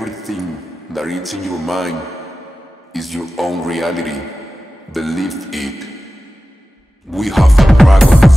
Everything that is in your mind is your own reality. Believe it. We have a dragon.